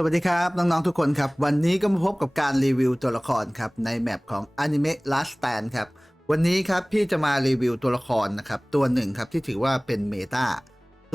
สวัสดีครับ น้อง ๆ ทุกคนครับ วันนี้ก็มาพบกับการรีวิวตัวละครครับ ในแมปของ Anime Last Stand ครับ วันนี้ครับ พี่จะมารีวิวตัวละครนะครับ ตัวหนึ่งครับ ที่ถือว่าเป็นเมตา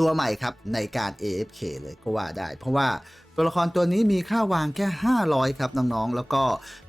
ตัวใหม่ครับในการ AFK เลยก็ว่าได้ เพราะว่าตัวละครตัวนี้มีค่าวางแค่ 500 ครับ น้อง ๆ แล้วก็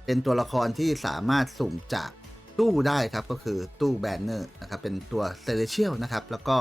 เป็นตัวละครที่สามารถสุ่มจากตู้ได้ครับก็คือตู้แบนเนอร์นะครับเป็นตัวเซเลเชียลนะครับแล้วก็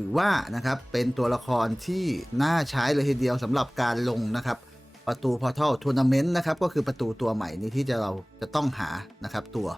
ถือว่านะครับเป็นตัวละครที่น่าใช้เลยทีเดียวสำหรับการลงนะครับประตูพอร์ทัลทัวร์นาเมนต์นะครับก็คือประตูตัวใหม่นี้ที่จะเราจะต้องหานะครับตัว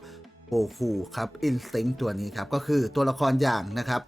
โกคูครับอินสติ้งตัวนี้ครับก็คือตัวละครอย่างนะครับ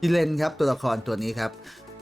ดิเลนครับตัวละครตัวนี้ครับ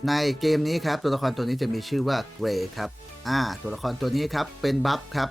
ในเกมนี้ครับตัวละครตัวนี้จะมีชื่อว่าเกรครับอ่าตัวละครตัวนี้ครับเป็นบัฟครับ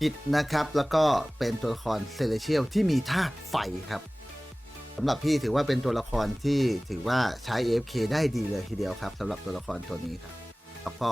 กิจนะครับแล้วก็เป็นตัวละครเซเลเชียลที่มีธาตุไฟครับำหรับพี่ถือว่าเป็นตัวละครที่ถือว่าใช้ AFK ได้ดีเลยทีเดียวครับสำหรับตัวละครตัวนี้ครับแล้วก็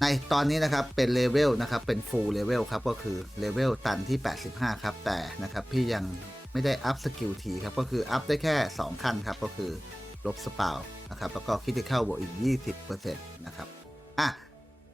ในตอนนี้นะครับเป็นเลเวลนะครับเป็น full level ครับก็คือเลเวลตันที่ 85 ครับ แต่นะครับพี่ยังไม่ได้อัพสกิลทีครับก็คืออัพได้แค่ 2 ขั้นครับก็คือลบสปาวนะครับแล้วก็คิดเข้าบวกอีก 20%นะครับอะ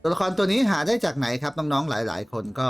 ตัวละครตัวนี้หาได้จากไหนครับน้องๆหลาย ๆ คนก็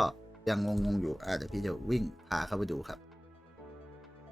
ยังงงๆอยู่อะเดี๋ยวพี่จะวิ่งพาเข้าไปดูครับ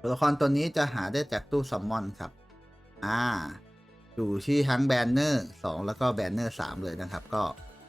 ตัวละครตัวนี้จะหาได้จากตู้ซัมมอนครับ อ่า อยู่ที่ทั้งแบนเนอร์สแล้วก็แบนเนอร์สเลยนะครับ ก็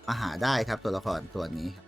มาหาได้ครับตัวละครตัวนี้ครับ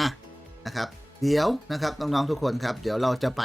อะนะครับ เดี๋ยวนะครับน้องๆทุกคนครับ เดี๋ยวเราจะไป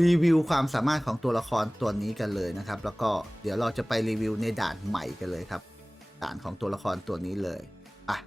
รีวิวความสามารถของตัวละครตัวนี้กันเลยนะครับ แล้วก็เดี๋ยวเราจะไปรีวิวในด่านใหม่กันเลยครับ ด่านของตัวละครตัวนี้เลยอะ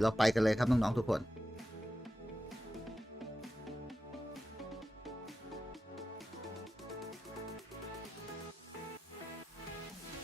เราไปกันเลยครับน้องๆทุกคน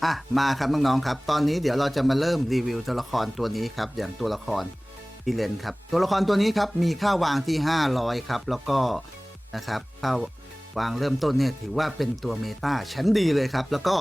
อะมาครับน้องๆครับ ตอนนี้เดี๋ยวเราจะมาเริ่มรีวิวตัวละครตัวนี้ครับอย่างตัวละครอีเลนครับตัวละครตัวนี้ครับมีค่าวางที่ 500ครับแล้วก็นะครับค่าวางเริ่มต้นเนี่ยถือว่าเป็นตัวเมตาชั้นดีเลยครับ แล้วก็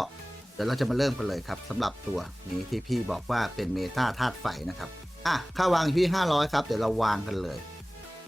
เดี๋ยวเราจะมาเริ่มกันเลยครับสำหรับตัวนี้ที่พี่บอกว่าเป็นเมตาธาตุไฟนะครับอะค่าวางที่ 500 ครับเดี๋ยวเราวางกันเลย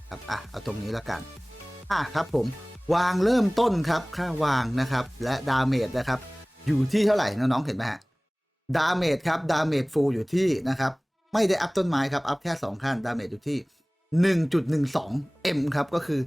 ครับอะเอาตรงนี้แล้วกันอะครับผมวางเริ่มต้นครับค่าวางนะครับและดาเมจนะครับ อยู่ที่เท่าไหร่น้องๆเห็นไหมฮะดาเมจครับดาเมจฟูลอยู่ที่นะครับ ไม่ได้อัพต้นไม้ครับ อัพแค่2ขั้นดาเมจอยู่ที่ 1.12 M ครับ ก็คือ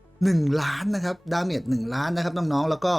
1 ล้านนะครับดาเมจ1ล้านนะครับน้องๆแล้วก็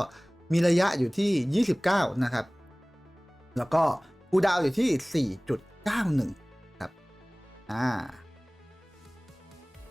มีระยะอยู่ที่ 29 นะครับ แล้วก็คูดาวอยู่ที่ 4.91 ครับอ่า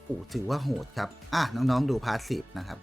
โอ้ถือว่าโหดครับ อะน้องๆดูพาสซีฟนะครับ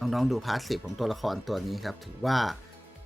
น้องๆดูพาสซีฟของตัวละครตัวนี้ครับ ถือว่า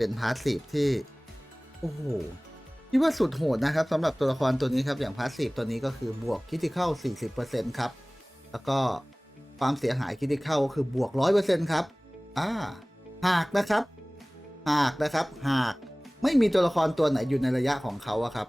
เป็นพาสซีฟที่ โอ้โหที่ว่าสุดโหดนะครับสำหรับตัวละครตัวนี้ครับ อย่างพาสซีฟตัวนี้ก็คือบวกคิดที่เข้า 40%ครับ แล้วก็ความเสียหายคิดที่เข้าก็คือบวก 100%ครับอ่าหากนะครับ หากนะครับ หากไม่มีตัวละครตัวไหนอยู่ในระยะของเขาอะครับ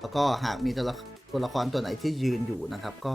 แล้วก็หากมีตัวละตัวละครตัวไหนที่ยืนอยู่นะครับ ก็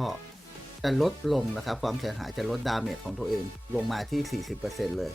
จะลดลงนะครับ ความเสียหายจะลดดาเมจของตัวเองลงมาที่ 40%เลย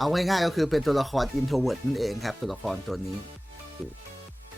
เอาง่ายๆก็คือเป็นตัวละคร introvert นั่นเองครับ ตัวละครตัวนี้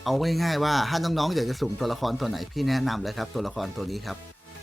เอาง่ายๆว่าถ้าน้องๆอยากจะสุ่มตัวละครตัวไหนพี่แนะนำเลยครับ ตัวละครตัวนี้ครับ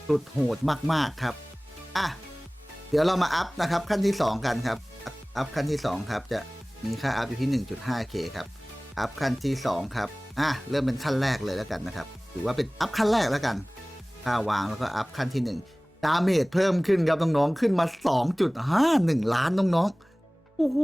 สุดโหดมากๆครับอะเดี๋ยวเรามาอัพนะครับ ขั้นที่ 2 กันครับอัพอัพขั้นที่ 2 ครับ จะมีค่าอัพอยู่ที่ 1.5k ครับ อัพขั้นที่ 2 ครับ อะ เริ่มเป็นขั้นแรกเลยแล้วกันนะครับ ถือว่าเป็นอัพขั้นแรกแล้วกัน ค่าวางแล้วก็อัพขั้นที่ 1 ดาเมจเพิ่มขึ้นครับน้องๆ ขึ้นมา 2.51 ล้านน้องๆ โอ้โห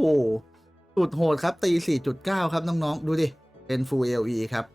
สุดโหดครับ ตี 4.9 ครับ น้องๆ ดูดิ เป็น Full LE ครับ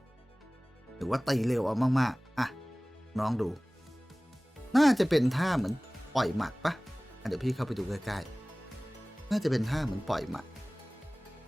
ถือว่าตีเร็วเอามากๆ อะ น้องดู น่าจะเป็นท่าเหมือนปล่อยหมัดปะะเดี๋ยวพี่เข้าไปดูใกล้ๆ น่าจะเป็นท่าเหมือนปล่อยหมัด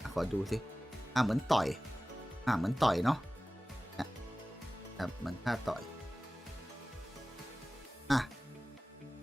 อะขอดูสิ อะเหมือนต่อย อะเหมือนต่อยเนาะอะครับเหมือนท่าต่อย อะ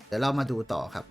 เดี๋ยวเรามาดูต่อครับ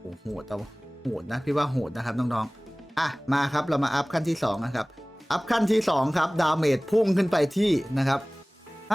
โอ้โหโหดเอา โหดนะพี่ว่าโหดนะครับน้องๆอะมาครับเรามาอัพขั้นที่2นะครับอัพขั้นที่2ครับดาเมจพุ่งขึ้นไปที่นะครับ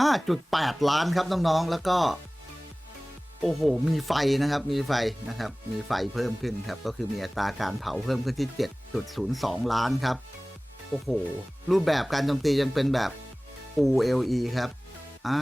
5.8 ล้านครับน้องๆแล้วก็ โอ้โห มีไฟนะครับ มีไฟนะครับ มีไฟเพิ่มขึ้นครับ ก็คือมีอัตราการเผาเพิ่มขึ้นที่ 7.02 ล้านครับ โอ้โห รูปแบบการโจมตียังเป็นแบบ ULE ครับ อ่า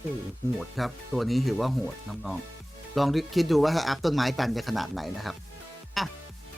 โอ้โหโหดครับ ตัวนี้ถือว่าโหดน้องๆ ลองคิดดูว่าถ้าอัพต้นไม้ตันจะขนาดไหนนะครับอะ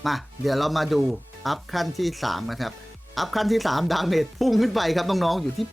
มาเดี๋ยวเรามาดูอัพขั้นที่3นะครับ อัพขั้นที่ 3 ดาเมจพุ่งขึ้นไปครับน้องๆอยู่ที่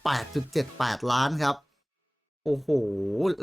8.78 ล้านครับ โอ้โห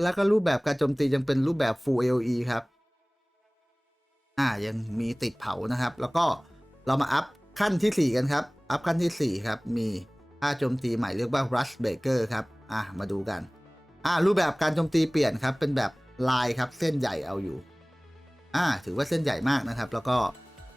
แล้วก็รูปแบบการโจมตียังเป็นรูปแบบ Full AOE ครับ อ่ายังมีติดเผานะครับ แล้วก็เรามาอัพขั้นที่ 4 กันครับ อัพขั้นที่ 4 ครับ มีท่าโจมตีใหม่เรียกว่า Rush Breaker ครับ อะมาดูกัน อ่ารูปแบบการโจมตีเปลี่ยนครับ เป็นแบบ ลายครับเส้นใหญ่เอาอยู่ อ่า ถือว่าเส้นใหญ่มากนะครับ แล้วก็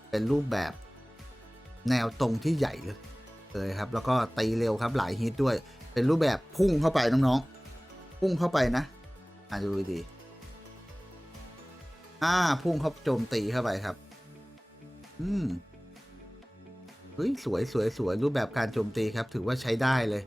เป็นรูปแบบแนวตรงที่ใหญ่เลยเลยครับ แล้วก็ตีเร็วครับหลายฮิตด้วย เป็นรูปแบบพุ่งเข้าไปน้องๆ พุ่งเข้าไปนะ อ่าดูดีอ่า พุ่งเข้าโจมตีเข้าไปครับ อืมเฮ้ยสวยสวยสวยรูปแบบการโจมตีครับ ถือว่าใช้ได้เลย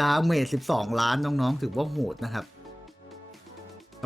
ดาเมจ12 ล้านน้องๆ ถือว่าโหดนะครับ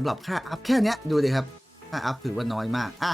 สำหรับค่าอัพแค่เนี้ยดูดิครับ ค่าอัพถือว่าน้อยมากอะ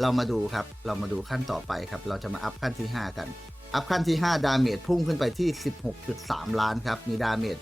เรามาดูครับ เรามาดูขั้นต่อไปครับ เราจะมาอัพขั้นที่ 5 กัน อัพขั้นที่ 5 ดาเมจพุ่งขึ้นไปที่ 16.3 ล้านครับ มีดาเมจ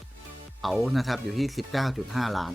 เผานะครับ อยู่ที่ 19.5 ล้าน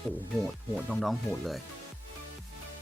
โอ้โหโหดโหดน้องๆโหดเลย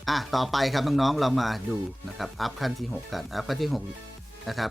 อะ ต่อไปครับน้องๆ เรามาดูนะครับ อัพขั้นที่ 6 กัน อัพขั้นที่ 6 นะครับ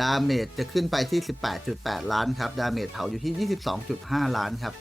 ดาเมจจะขึ้นไปที่ 18.8 ล้านครับ ดาเมจเผาอยู่ที่ 22.5 ล้านครับ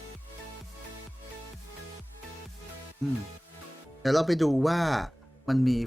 อืมเดี๋ยวเราไปดูว่ามันมี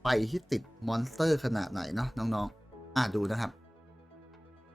ไฟที่ติดมอนสเตอร์ขนาดไหนเนาะน้องๆ อะดูนะครับ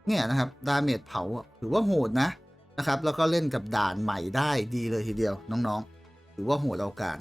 เนี่ยนะครับ ดาเมจเผาอะถือว่าโหดนะนะครับ แล้วก็เล่นกับด่านใหม่ได้ดีเลยทีเดียวน้องๆ ถือว่าโหดเอาการ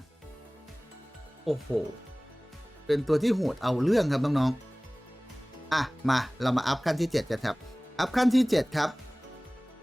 โอ้โห เป็นตัวที่โหดเอาเรื่องครับน้องๆ อะมาเรามาอัพขั้นที่ 7 กันครับ อัพขั้นที่ 7 ครับ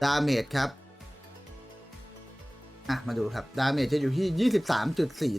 ดาเมจครับ อะมาดูครับดาเมจจะอยู่ที่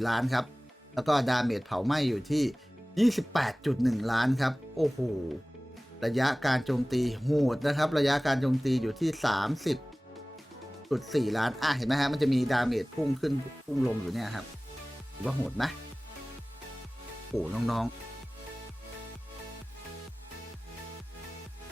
23.4 ล้านครับ แล้วก็ดาเมจเผาไหม้อยู่ที่ 28.1 ล้านครับ โอ้โห ระยะการโจมตีโหดนะครับ ระยะการโจมตีอยู่ที่ 30.4 ล้าน อะเห็นไหมฮะมันจะมีดาเมจพุ่งขึ้นพุ่งลงอยู่เนี่ยครับถือว่าโหดไหมโอ้โหน้องๆ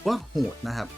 ว่าโหดนะครับ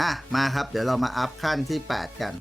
อะมาครับ เดี๋ยวเรามาอัพขั้นที่ 8 กัน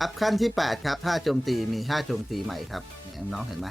อัพขั้นที่ 8 ครับท่าโจมตีมีท่าโจมตีใหม่ครับนี่น้องๆเห็นไหม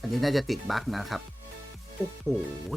อันนี้น่าจะติดบั๊กนะครับ โอ้โห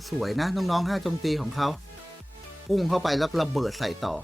สวยนะ น้องๆท่าโจมตีของเขาพุ่งเข้าไปแล้วระเบิดใส่ต่อ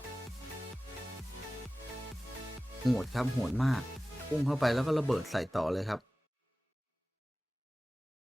โหดครับโหดมากพุ่งเข้าไปแล้วก็ระเบิดใส่ต่อเลยครับ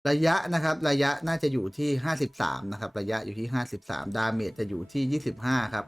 ระยะนะครับ ระยะน่าจะอยู่ที่ 53 นะครับ ระยะอยู่ที่ 53 ดาเมจจะอยู่ที่ 25 ครับ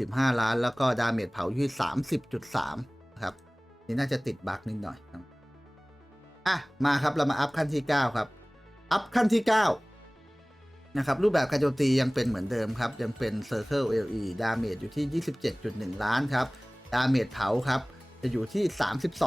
25ล้าน แล้วก็ดาเมจเผาอยู่ที่ 30.3 ครับ นี่น่าจะติดบั๊กนิดหน่อย อะ มาครับ เรามาอัพขั้นที่ 9 ครับ อัพขั้นที่ 9 นะครับ รูปแบบการโจมตียังเป็นเหมือนเดิมครับ ยังเป็น Circle LE ดาเมจอยู่ที่ 27.1 ล้านครับ ดาเมจเผาครับ จะอยู่ที่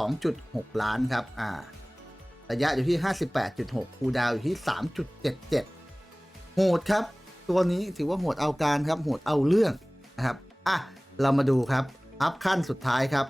32.6 ล้านครับ อ่า ระยะอยู่ที่ 58.6 คูดาวอยู่ที่ 3.77 โหดครับตัวนี้ถือว่าโหดเอาการครับโหดเอาเรื่องนะครับ อะเรามาดูครับ อัพขั้นสุดท้ายครับ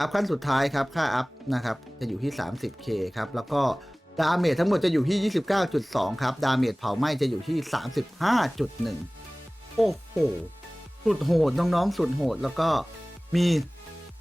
อัพขั้นสุดท้ายครับ ค่าอัพนะครับ จะอยู่ที่ 30k ครับ แล้วก็ดาเมจทั้งหมดจะอยู่ที่ 29.2 ครับ ดาเมจเผาไหม้จะอยู่ที่ 35.1 โอ้โห สุดโหดน้องๆ สุดโหด แล้วก็มี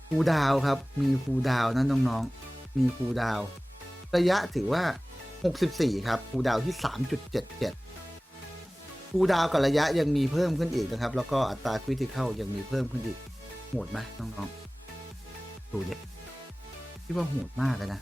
คูดาวครับ มีคูดาวน์นน้องๆ มีคูดาว ระยะถือว่า 64 ครับคูดาวที่ 3.77 คูดาวกับระยะยังมีเพิ่มขึ้นอีกนะครับ แล้วก็อัตราคริติเข้ายังมีเพิ่มขึ้นอีกโหดไหมน้องๆดูเด็กที่ว่าโหดมากเลยนะ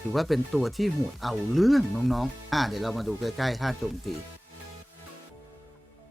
ถือว่าเป็นตัวที่โหดเอาเรื่องน้องๆ อ่าเดี๋ยวเรามาดูใกล้ๆท่าโจมตี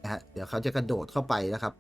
นะฮะเดี๋ยวเขาจะกระโดดเข้าไปนะครับ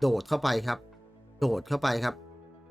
โดดเข้าไปครับ โดดเข้าไปครับ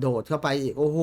โดดเข้าไปอีกโอ้โห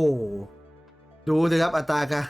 ดูสิครับอัตราการ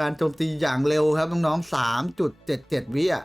การโจมตีอย่างเร็วครับน้องๆสามจุดเจ็ดเจ็ดวิอะ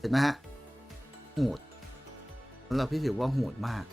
เห็นไหมฮะ โหดสำหรับพี่ถือว่าโหดมาก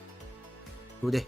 ดูเดิ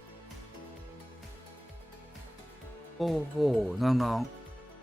โอ้โห น้อง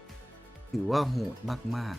ๆ ถือว่าโหดมาก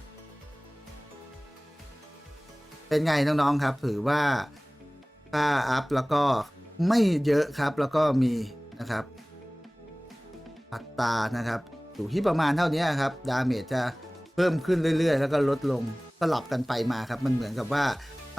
ๆ เป็นไงน้องๆ ครับ ถือว่าค่าอัพแล้วก็ไม่เยอะครับ แล้วก็มีนะครับ อัตรานะครับ อยู่ที่ประมาณเท่านี้ครับ ดาเมจจะเพิ่มขึ้นเรื่อยๆ แล้วก็ลดลงสลับกันไปมาครับ มันเหมือนกับว่า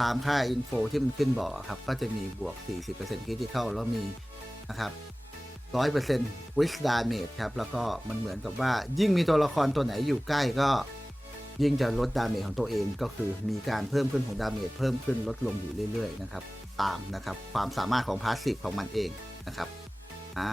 ตามค่าอินโฟที่มันขึ้นบอกครับ ก็จะมีบวก 40%คริติเข้าแล้วมีนะครับ100% w i s h damage ครับ แล้วก็มันเหมือนกับว่ายิ่งมีตัวละครตัวไหนอยู่ใกล้ก็ยิ่งจะลดดาเมจของตัวเองก็คือมีการเพิ่มขึ้นของดาเมจเพิ่มขึ้นลดลงอยู่เรื่อยๆนะครับ ตามนะครับความสามารถของพาสซีฟของมันเองนะครับอ่า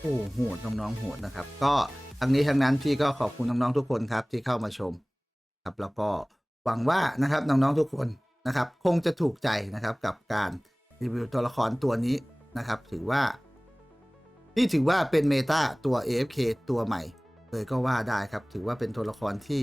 โอ้โหดน้องๆโหดนะครับ ก็ ทั้งนี้ทั้งนั้นพี่ก็ขอบคุณน้องๆทุกคนครับที่เข้ามาชมครับแล้วก็หวังว่านะครับน้องๆทุกคนนะครับคงจะถูกใจนะครับกับการรีวิวตัวละครตัวนี้นะครับ ถือว่านี่ถือว่าเป็นเมตาตัว AFK ตัวใหม่ เลยก็ว่าได้ครับ ถือว่าเป็นตัวละครที่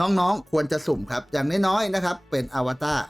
น้องๆควรจะสุ่มครับ อย่างน้อยๆนะครับ เป็นอวตาร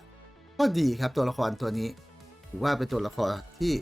ก็ดีครับตัวละครตัวนี้ ถือว่าเป็นตัวละครที่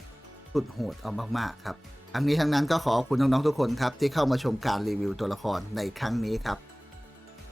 สุดโหดเอามากๆครับ ทั้งนี้ทั้งนั้นก็ขอขอบคุณน้องๆทุกคนครับที่เข้ามาชมการรีวิวตัวละครในครั้งนี้ครับ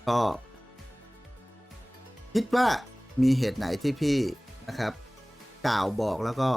ก็ คิดว่ามีเหตุไหนที่พี่นะครับ กล่าวบอกแล้วก็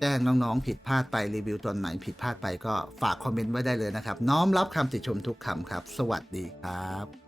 แจ้งน้องๆผิดพลาดไปรีวิวตอนไหนผิดพลาดไปก็ฝากคอมเมนต์ไว้ได้เลยนะครับ น้อมรับคำติชมทุกคำครับ สวัสดีครับ